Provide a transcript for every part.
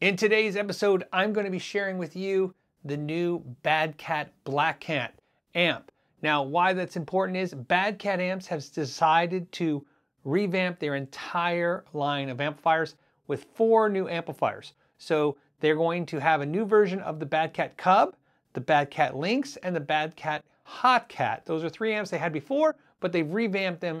In today's episode, I'm going to be sharing with you the new Bad Cat Black Cat amp. Now, why that's important is Bad Cat Amps have decided to revamp their entire line of amplifiers with four new amplifiers. So they're going to have a new version of the Bad Cat Cub, the Bad Cat Lynx, and the Bad Cat Hot Cat. Those are three amps they had before, but they've revamped them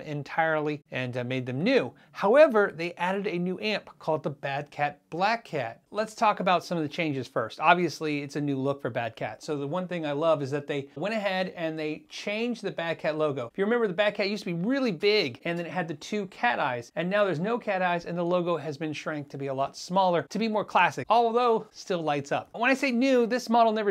entirely and uh, made them new. However, they added a new amp called the Bad Cat Black Cat. Let's talk about some of the changes first. Obviously, it's a new look for Bad Cat. So the one thing I love is that they went ahead and they changed the Bad Cat logo. If you remember, the Bad Cat used to be really big and then it had the two cat eyes. And now there's no cat eyes and the logo has been shrank to be a lot smaller to be more classic, although still lights up. When I say new, this model never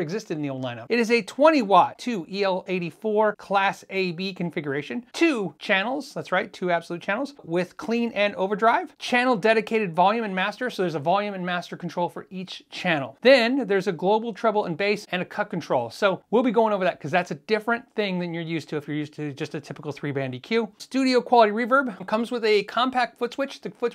existed in the old lineup. It is a 20 watt 2 EL84 Class AB configuration, two channels, that's right, two absolute channels with clean and overdrive, channel dedicated volume and master. So there's a volume and master control for each channel. Then there's a global treble and bass and a cut control. So we'll be going over that because that's a different thing than you're used to if you're used to just a typical three band EQ. Studio quality reverb comes with a compact foot switch. The foot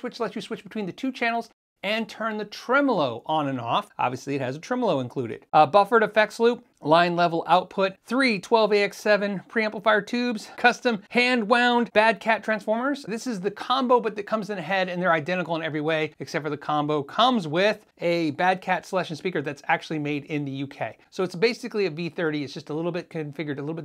switch lets you switch between the two channels and turn the tremolo on and off. Obviously it has a tremolo included. A buffered effects loop, line level output, three 12AX7 preamplifier tubes, custom hand wound Bad Cat transformers. This is the combo, but that comes in a head and they're identical in every way, except for the combo comes with a Bad Cat selection speaker that's actually made in the UK. So it's basically a V30. It's just a little bit configured a little bit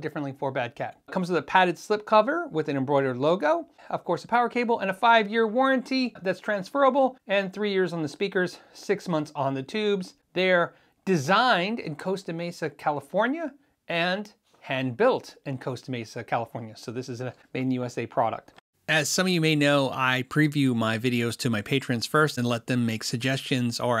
differently for Bad Cat. Comes with a padded slip cover with an embroidered logo, of course a power cable and a five year warranty that's transferable and three years on the speakers, six months on the tubes. They're designed in Costa Mesa, California, and hand built in Costa Mesa, California. So this is a made in USA product. As some of you may know, I preview my videos to my patrons first and let them make suggestions or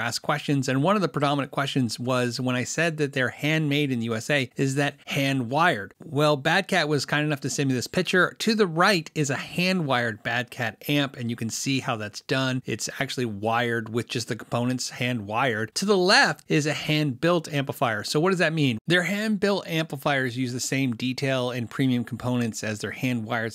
ask questions. And one of the predominant questions was when I said that they're handmade in the USA, is that hand wired? Well, Bad Cat was kind enough to send me this picture. To the right is a hand wired Bad Cat amp, and you can see how that's done. It's actually wired with just the components hand wired. To the left is a hand built amplifier. So, what does that mean? Their hand built amplifiers use the same detail and premium components as their hand wired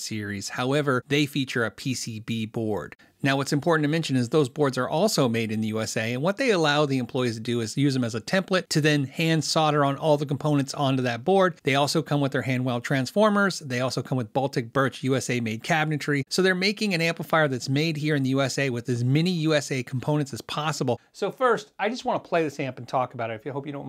series. However, they feature a PCB board. Now, what's important to mention is those boards are also made in the USA, and what they allow the employees to do is use them as a template to then hand solder on all the components onto that board. They also come with their hand weld transformers. They also come with Baltic Birch USA made cabinetry. So they're making an amplifier that's made here in the USA with as many USA components as possible. So first, I just want to play this amp and talk about it, if you hope you don't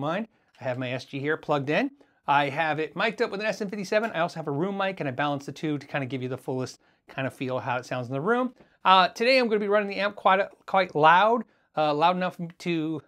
mind. I have my SG here plugged in. I have it mic'd up with an SM57. I also have a room mic and I balance the two to kind of give you the fullest kind of feel how it sounds in the room. Uh, today I'm going to be running the amp quite quite loud, uh, loud enough to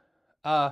uh,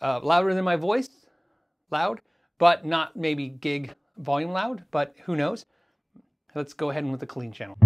uh, louder than my voice, loud, but not maybe gig volume loud. But who knows? Let's go ahead and with the clean channel.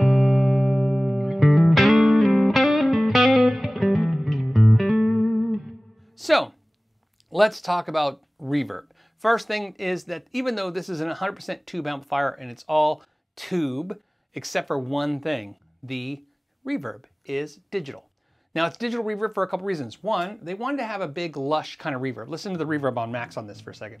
Let's talk about reverb. First thing is that even though this is an 100% tube amplifier and it's all tube, except for one thing, the reverb is digital. Now it's digital reverb for a couple reasons. One, they wanted to have a big lush kind of reverb. Listen to the reverb on max on this for a second.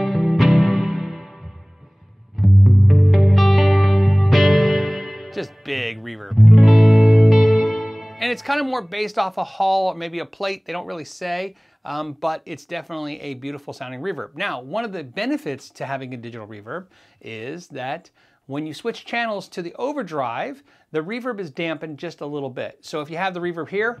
Kind of more based off a hall or maybe a plate. They don't really say, um, but it's definitely a beautiful sounding reverb. Now, one of the benefits to having a digital reverb is that when you switch channels to the overdrive, the reverb is dampened just a little bit. So if you have the reverb here,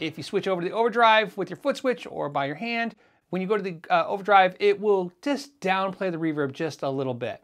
if you switch over to the overdrive with your foot switch or by your hand, when you go to the uh, overdrive, it will just downplay the reverb just a little bit.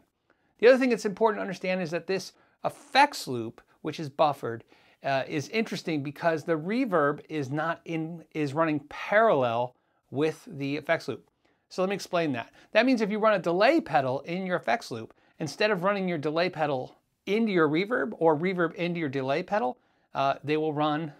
The other thing that's important to understand is that this effects loop, which is buffered, uh, is interesting because the reverb is not in is running parallel with the effects loop. So let me explain that. That means if you run a delay pedal in your effects loop, instead of running your delay pedal into your reverb or reverb into your delay pedal, uh, they will run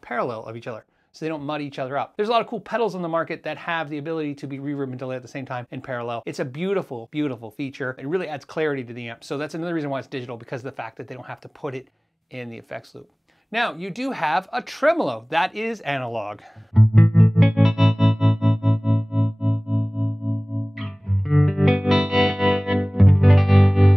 parallel of each other so they don't mud each other up. There's a lot of cool pedals on the market that have the ability to be reverb and delay at the same time in parallel. It's a beautiful, beautiful feature. It really adds clarity to the amp. So that's another reason why it's digital because of the fact that they don't have to put it in the effects loop. Now you do have a tremolo that is analog.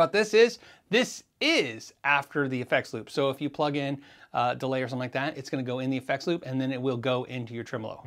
About this is this is after the effects loop. So if you plug in a delay or something like that, it's going to go in the effects loop and then it will go into your tremolo.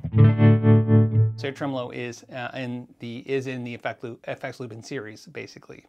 So your tremolo is uh, in the is in the effect loop, effects loop in series, basically,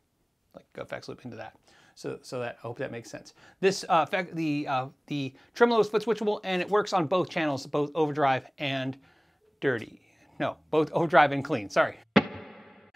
like go effects loop into that. So, so that I hope that makes sense. This uh, effect, the uh, the tremolo is switchable and it works on both channels, both overdrive and dirty. No, both overdrive and clean. Sorry.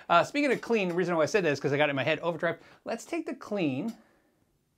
Uh, speaking of clean, the reason why I said that is because I got in my head, overdrive. Let's take the clean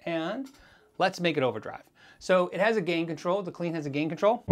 and let's make it overdrive. So it has a gain control. The clean has a gain control.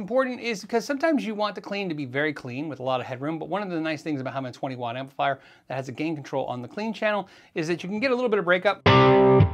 Important is because sometimes you want the clean to be very clean with a lot of headroom, but one of the nice things about having a 20 watt amplifier that has a gain control on the clean channel is that you can get a little bit of breakup. And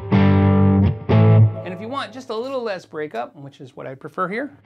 if you want just a little less breakup, which is what I prefer here,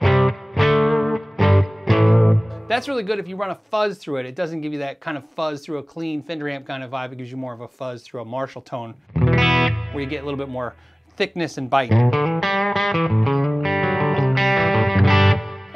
that's really good if you run a fuzz through it. It doesn't give you that kind of fuzz through a clean Fender amp kind of vibe. It gives you more of a fuzz through a Marshall tone where you get a little bit more thickness and bite.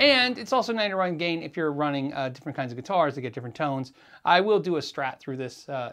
And it's also nice to run gain if you're running uh, different kinds of guitars to get different tones. I will do a strat through this uh,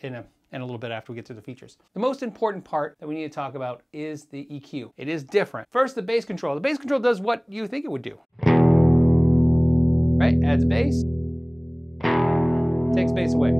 in a a little bit after we get to the features. The most important part that we need to talk about is the EQ. It is different. First, the bass control. The bass control does what you think it would do. Right? Adds bass, takes bass away.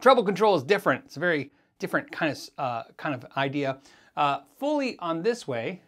Treble control is different. It's a very different kind of uh, kind of idea. Uh, fully on this way,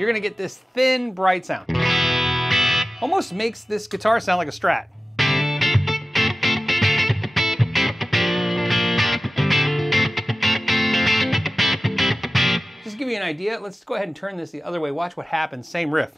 you're gonna get this thin, bright sound. Almost makes this guitar sound like a Strat. Just to give you an idea, let's go ahead and turn this the other way. Watch what happens, same riff.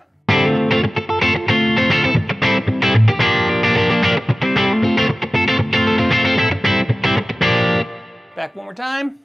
Back one more time.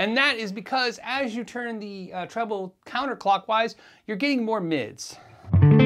And that is because as you turn the uh, treble counterclockwise, you're getting more mids. And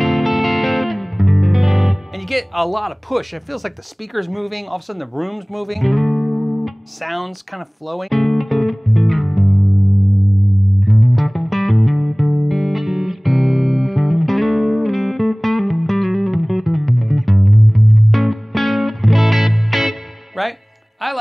you get a lot of push. It feels like the speaker's moving, all of a sudden the room's moving, sounds kind of flowing.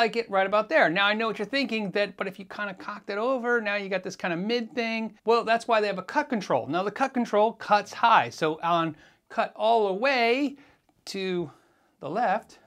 Like it right about there. Now I know what you're thinking that, but if you kind of cocked it over, now you got this kind of mid thing. Well, that's why they have a cut control. Now the cut control cuts high. So on cut all the way to the left,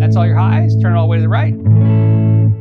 that's all your highs. Turn it all the way to the right.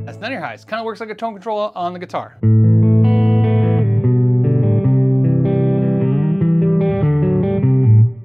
That's none of your highs. Kind of works like a tone control on the guitar.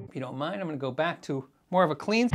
If you don't mind, I'm gonna go back to more of a clean.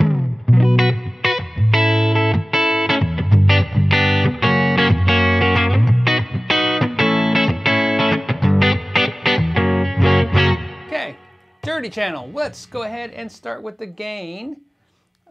Channel. Let's go ahead and start with the gain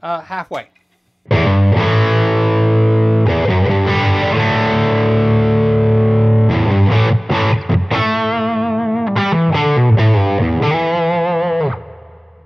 uh, halfway.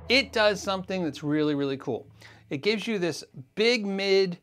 It does something that's really, really cool. It gives you this big mid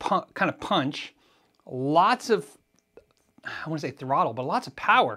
kind of punch, lots of, I want to say throttle, but lots of power.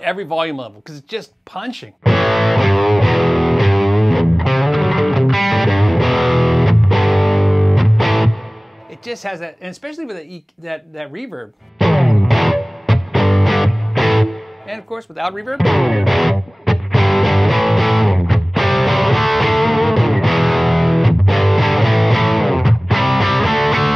Every volume level because it's just punching. It just has that, and especially with that, that, that reverb. And of course, without reverb.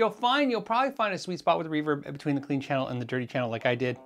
You'll find, you'll probably find a sweet spot with reverb between the clean channel and the dirty channel like I did.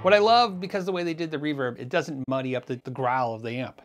What I love, because the way they did the reverb, it doesn't muddy up the, the growl of the amp.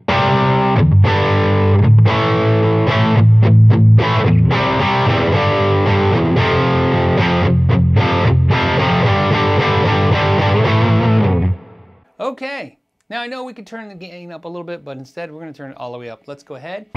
Okay, now I know we could turn the gain up a little bit, but instead we're gonna turn it all the way up. Let's go ahead.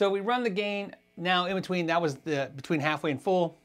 So we run the gain now in between, that was the between halfway and full.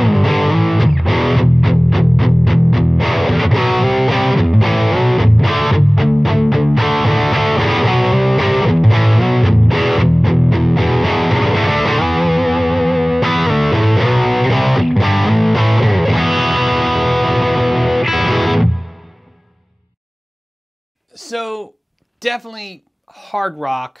So definitely hard rock,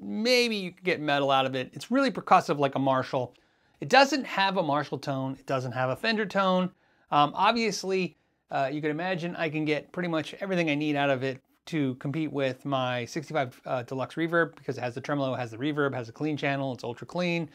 maybe you could get metal out of it. It's really percussive like a Marshall. It doesn't have a Marshall tone. It doesn't have a Fender tone. Um, obviously, uh, you can imagine I can get pretty much everything I need out of it to compete with my 65 uh, Deluxe Reverb because it has the tremolo, has the reverb, has a clean channel, it's ultra clean.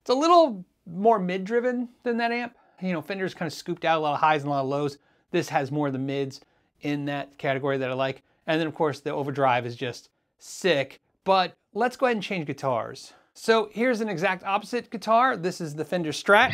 It's a little more mid-driven than that amp. You know, Fender's kind of scooped out a lot of highs and a lot of lows. This has more of the mids in that category that I like. And then of course the overdrive is just sick. But let's go ahead and change guitars. So here's an exact opposite guitar. This is the Fender Strat.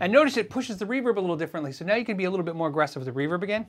And notice it pushes the reverb a little differently. So now you can be a little bit more aggressive with the reverb again.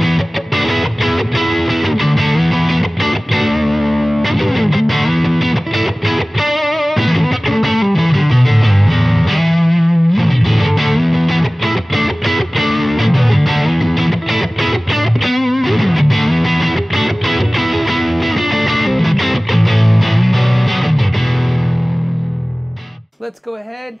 Let's go ahead,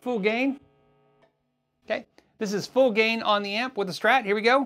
full gain. Okay, this is full gain on the amp with the Strat. Here we go.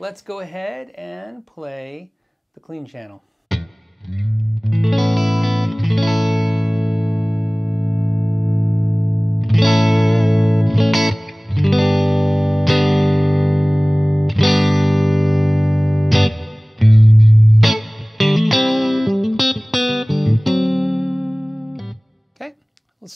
Let's go ahead and play the clean channel.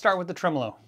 Start with the tremolo.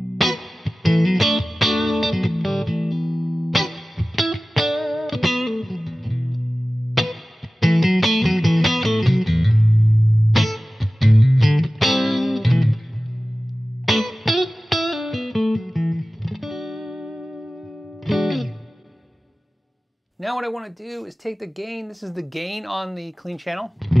Now what I want to do is take the gain. This is the gain on the clean channel. And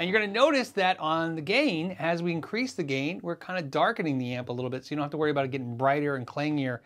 you're going to notice that on the gain, as we increase the gain, we're kind of darkening the amp a little bit so you don't have to worry about it getting brighter and clangier.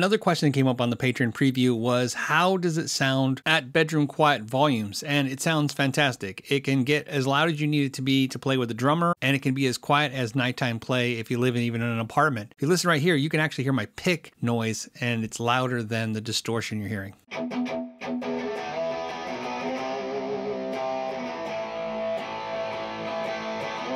Another question that came up on the Patreon preview was how does it sound at bedroom quiet volumes? And it sounds fantastic. It can get as loud as you need it to be to play with the drummer, and it can be as quiet as nighttime play if you live in even in an apartment. If you listen right here, you can actually hear my pick noise, and it's louder than the distortion you're hearing.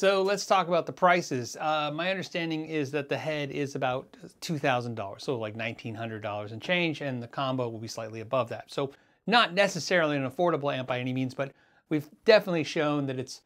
So let's talk about the prices. Uh, my understanding is that the head is about $2,000, so like $1,900 and change, and the combo will be slightly above that. So not necessarily an affordable amp by any means, but we've definitely shown that it's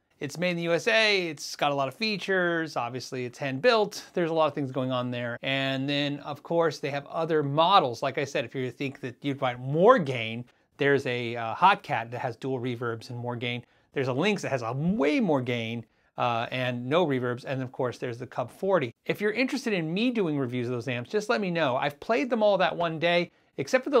it's made in the USA, it's got a lot of features, obviously it's hand built, there's a lot of things going on there. And then of course they have other models. Like I said, if you think that you'd find more gain, there's a uh, Hotcat that has dual reverbs and more gain. There's a Lynx that has a way more gain uh, and no reverbs. And of course, there's the Cub 40. If you're interested in me doing reviews of those amps, just let me know. I've played them all that one day, except for the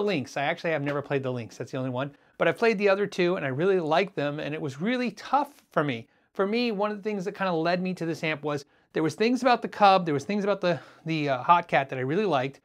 Lynx. I actually have never played the Lynx. That's the only one. But I played the other two and I really liked them and it was really tough for me. For me, one of the things that kind of led me to this amp was there was things about the Cub, there was things about the, the uh, Hotcat that I really liked,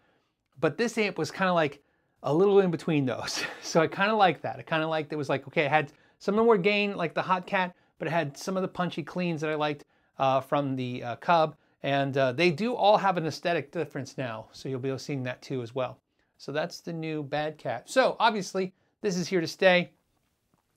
but this amp was kind of like a little in between those. so I kind of like that. I kind of liked it was like, okay, I had some more gain like the Hotcat, but it had some of the punchy cleans that I liked uh, from the uh, Cub. And uh, they do all have an aesthetic difference now, so you'll be able to see that too as well. So that's the new Bad Cat. So obviously, this is here to stay,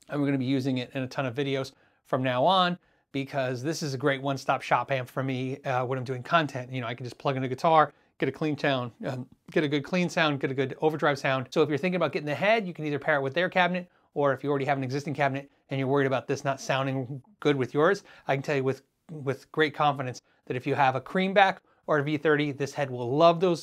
and we're going to be using it in a ton of videos from now on because this is a great one-stop shop amp for me uh, when I'm doing content. You know, I can just plug in a guitar, get a clean sound, um, get a good clean sound, get a good overdrive sound. So if you're thinking about getting the head, you can either pair it with their cabinet or if you already have an existing cabinet and you're worried about this not sounding good with yours, I can tell you with, with great confidence that if you have a Creamback or a V30, this head will love those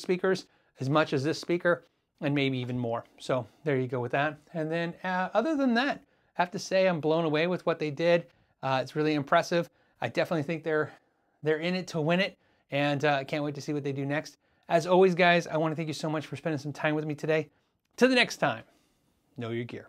speakers as much as this speaker and maybe even more. So there you go with that. And then uh, other than that, I have to say I'm blown away with what they did. Uh, it's really impressive. I definitely think they're they're in it to win it, and uh, I can't wait to see what they do next. As always, guys, I want to thank you so much for spending some time with me today. To the next time, know your gear.